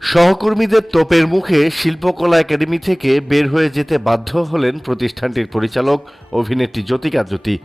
সহকর্মীদের তোপের মুখে শিল্পকলা একাডেমি থেকে বের হয়ে যেতে বাধ্য হলেন প্রতিষ্ঠানটির পরিচালক অভিনেত্রী জ্যোতিকা জ্যোতি।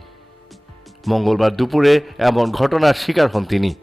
মঙ্গলবার দুপুরে এমন ঘটনার শিকার হন তিনি।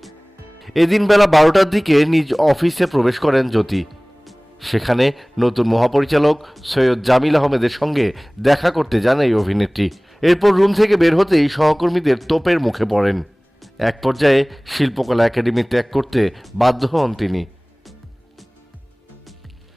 এদিন বেলা বারোটার দিকে নিজ অফিসে প্রবেশ করেন জ্যোতি। সেখানে নতুন মহাপরিচালক সৈয়দ জামিল আহমেদের সঙ্গে দেখা করতে যান এই অভিনেত্রী। এরপর রুম থেকে বের হতেই সহকর্মীদের তোপের মুখে পড়েন। এক পর্যায়ে শিল্পকলা একাডেমি ত্যাগ করতে বাধ্য হন তিনি।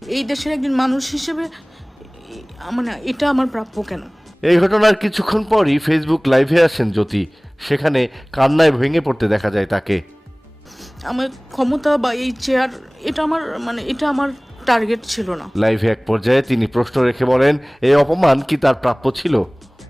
এই দেশের একজন মানুষ হিসেবে মানে এটা আমার প্রাপ্য কেন? এই ঘটনার কিছুক্ষণ পরই ফেসবুক লাইভে আসেন জ্যোতি। সেখানে কান্নায় ভেঙে পড়তে দেখা যায় তাকে। আমার ক্ষমতা বা এই চেয়ার এটা আমার মানে এটা আমার টার্গেট ছিল না। লাইভে এক পর্যায়ে তিনি প্রশ্ন রেখে বলেন এই অপমান কি তার প্রাপ্য ছিল?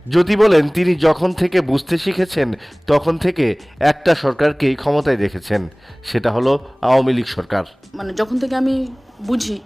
জ্যোতি বলেন তিনি যখন থেকে বুঝতে শিখেছেন তখন থেকে একটা সরকারকেই ক্ষমতায় দেখেছেন। সেটা হলো আওয়ামী লীগ সরকার। মানে যখন থেকে আমি বুঝি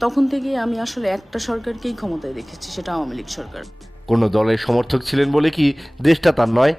তখন থেকে আমি আসলে একটা সরকারকেই ক্ষমতায় দেখেছি সেটা আওয়ামী লীগ সরকার। কোনো দলের সমর্থক ছিলেন বলে কি দেশটা তার নয়?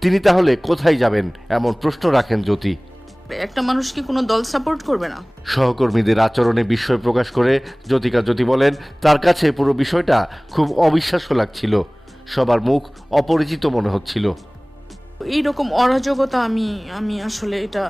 তিনি তাহলে কোথায় যাবেন এমন প্রশ্ন রাখেন জ্যোতি। একটা মানুষ কি কোনো দল সাপোর্ট করবে না? সহকর্মীদের আচরণে বিস্ময় প্রকাশ করে জ্যোতিকা জ্যোতি বলেন তার কাছে পুরো বিষয়টা খুব অবিশ্বাস্য লাগছিল। সবার মুখ অপরিচিত মনে হচ্ছিল। এই রকম অরাজকতা আমি আমি আসলে এটা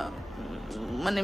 মানে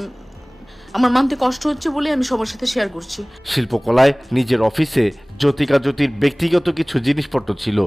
আমার মানতে কষ্ট হচ্ছে বলে আমি সবার সাথে শেয়ার করছি। শিল্পকলায় নিজের অফিসে জ্যোতিকা জ্যোতির ব্যক্তিগত কিছু জিনিসপত্র ছিল।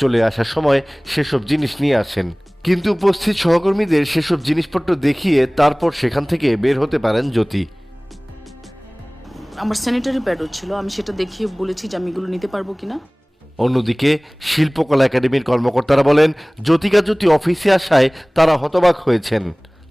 চলে আসার সময় সেসব জিনিস নিয়ে আসেন। কিন্তু উপস্থিত সহকর্মীদের সেসব জিনিসপত্র দেখিয়ে তারপর সেখান থেকে বের হতে পারেন জ্যোতি। আমার স্যানিটারি প্যাডও ছিল আমি সেটা দেখিয়ে বলেছি যে আমি এগুলো নিতে পারব কিনা। অন্যদিকে শিল্পকলা একাডেমির কর্মকর্তারা বলেন, জ্যোতিকা জ্যোতি অফিসে আসায় তারা হতবাক হয়েছেন।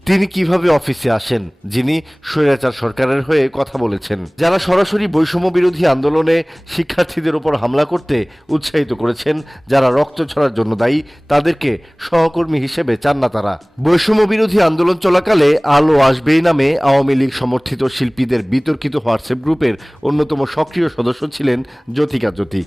তিনি কীভাবে অফিসে আসেন? যিনি স্বৈরাচার সরকারের হয়ে কথা বলেছেন। যারা সরাসরি বৈষম্য বিরোধী আন্দোলনে শিক্ষার্থীদের উপর হামলা করতে উৎসাহিত করেছেন, যারা রক্ত ছড়ার জন্য দায়ী, তাদেরকে সহকর্মী হিসেবে চান না তারা। বৈষম্য বিরোধী আন্দোলন চলাকালে আলো আসবেই নামে আওয়ামী লীগ সমর্থিত শিল্পীদের বিতর্কিত হোয়াটসঅ্যাপ গ্রুপের অন্যতম সক্রিয় সদস্য ছিলেন জ্যোতিকা জ্যোতি।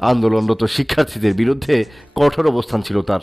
আন্দোলনরত শিক্ষার্থীদের বিরুদ্ধে কঠোর অবস্থান ছিল তার।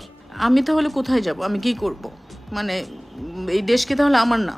আমি তাহলে কোথায় যাব? আমি কি করব? মানে এই দেশকে তাহলে আমার না।